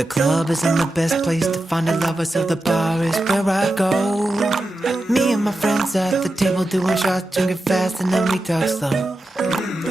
The club isn't the best place to find a lover, so the bar is where I go. Me and my friends at the table doing shots, drinking fast, and then we talk slow.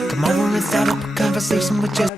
Come over and start up a conversation with just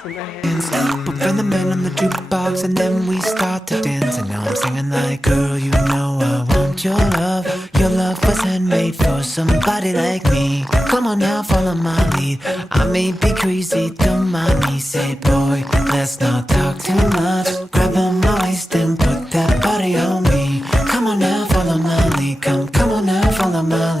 and stop up and the man on the jukebox, and then we start to dance. And now I'm singing like, girl, you know I want your love. Your love was handmade somebody like me. Come on now, follow my lead. I may be crazy, don't mind me. Say, boy, let's not talk too much. Grab on my waist and put that body on me. Come on now, follow my lead. Come, come on now, follow my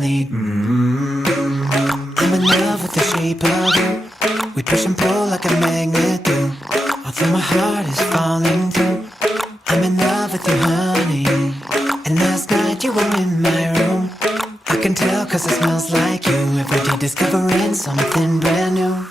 lead. mm I'm in love with the shape of you. We push and pull like a magnet do. Although my heart is falling too. I'm in love with you, honey. And last night you were in my room. I can tell cause it smells like you. Every day discovering something brand new.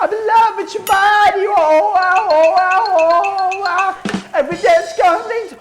I'm in love with your body. Oh, wow, oh, wow, oh, wow. Every day's coming.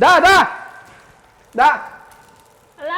ได้ได้ได้อะไร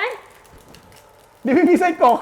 นี่ไม่มีไส้กรอก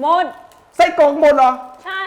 หมด ไส้กรอกหมดเหรอ ใช่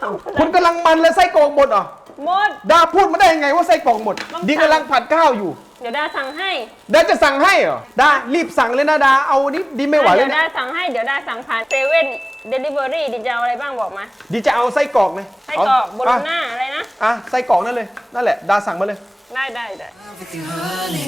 ทำอะไรคุณกำลังมันเลยไส้กรอกหมดเหรอ หมด ดาพูดมาได้ยังไงว่าไส้กรอกหมดต้องดีกำลังผัดข้าวอยู่ เดี๋ยวดาสั่งให้ดาจะสั่งให้เหรอดารีบสั่งเลยนะดาเอานี่ดีไม่ไหวเลเดี๋ยยวนะดาสั่งให้เดี๋ยวดาสั่งผ่านเซเว่นเดลิเวอรี่ดิจะเอาอะไรบ้างบอกมาดีจะเอาไส้กรอกเลยไส้กรอกโบโลอะน่าอะไรนะอะไส้กรอกนั่นเลยนั่นแหละดาสั่งมาเลย ได้ได้ได้ With you, honey.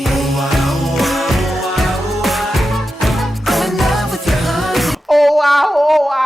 I'm in love with you, honey. โอ้ว้าวโอ้ว้าว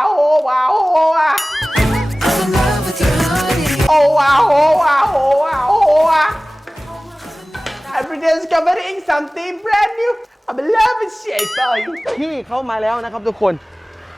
โอ้ว้ discovering something brand new I'm in love with shape boy พี่เข้ามาแล้วนะครับทุกคน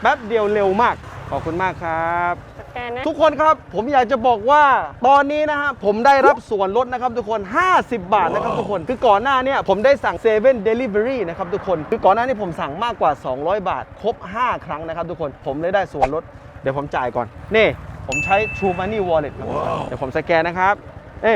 แป๊บเดียวเร็วมาก ขอบคุณมากครับสแกนนะทุกคนครับผมอยากจะบอกว่าตอนนี้นะฮะผมได้รับส่วนลดนะครับทุกคน 50 บาทนะครับทุกคน คือก่อนหน้าเนี่ยผมได้สั่ง7 Delivery นะครับทุกคน คือก่อนหน้านี้ผมสั่งมากกว่า 200 บาท ครบ 5 ครั้งนะครับทุกคน ผมเลยได้ส่วนลด เดี๋ยวผมจ่ายก่อน นี่ ผมใช้ True Money Wallet ครับ เดี๋ยวผมสแกนนะครับ เอ้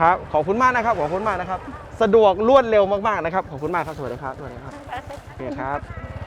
ครับ ขอบคุณมากนะครับ ขอบคุณมากนะครับ สะดวกรวดเร็วมากๆนะครับ ขอบคุณมากครับ สวัสดีครับ สวัสดีครับโอเคครับ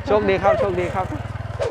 โชคดีครับ โชคดีครับ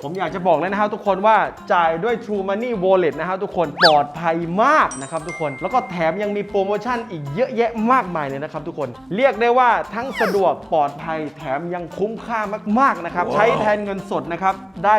ผมอยากจะบอกเลยนะครับทุกคนว่าจ่ายด้วย True Money Wallet นะครับทุกคนปลอดภัยมากนะครับทุกคน แล้วก็แถมยังมีโปรโมชั่นอีกเยอะแยะมากมายเลยนะครับทุกคน เรียกได้ว่าทั้งสะดวกปลอดภัยแถมยังคุ้มค่ามากๆนะครับ ใช้แทนเงินสดนะครับ ได้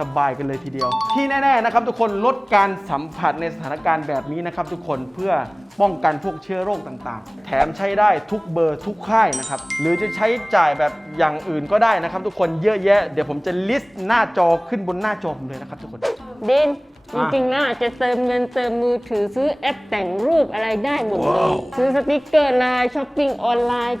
สบายๆกันเลยทีเดียว ที่แน่ๆนะครับทุกคนลดการสัมผัสในสถานการณ์แบบนี้นะครับทุกคนเพื่อ ป้องกันพวกเชื้อโรคต่างๆ แถมใช้ได้ทุกเบอร์ทุกค่ายนะครับ หรือจะใช้จ่ายแบบอย่างอื่นก็ได้นะครับ ทุกคนเยอะแยะ เดี๋ยวผมจะลิสต์หน้าจอขึ้นบนหน้าจอผมเลยนะครับทุกคน ดิน จอะริงๆนะจะเติมเงินเติมมือถือซื้อแอปแต่งรูปอะไรได้หมดเลย ซื้อสติกเกอร์ไลน์ช้อปปิ้งออนไลน์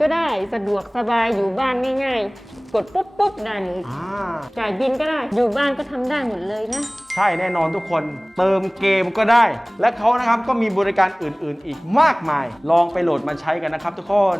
ก็ได้สะดวกสบายอยู่บ้านง่ายๆ กดปุ๊บปุ๊บได้เลยอ่าจ่ายบินก็ได้อยู่บ้านก็ทำได้หมดเลยนะ ใช่แน่นอนทุกคนเติมเกมก็ได้ และเขานะครับก็มีบริการอื่นๆ อีกมากมาย ลองไปโหลดมาใช้กันนะครับทุกคน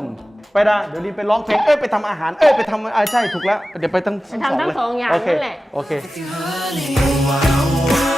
ไปได้เดี๋ยวรีบไปร้องเพลงเอ้ยไปทำอาหารเอ้ยไปทำอ่าใช่ถูกแล้วเดี๋ยวไปทั้งไปทำทั้งเลยสองอย่างโเคนั่นแหละ โอเค With you, honey. I'm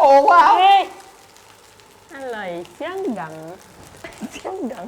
โอ้ว้าวเฮ้ยอะไรเสียงดัง เสียงดัง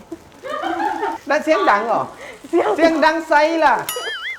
นั่นเสียงดังเหรอ เสียงเสียงดังไซล่ะ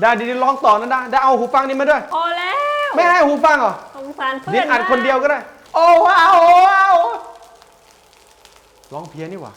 ได้ดีๆลองต่อนะได้ได้เอาหูฟังนี้มาด้วย พอแล้วไม่ให้หูฟังเหรอสงสารเพื่ดิอนนอัดคนเดียวก็ได้ โอ้ว้าวโอ้ว้าวร้องเพี้ยนนี่หว่า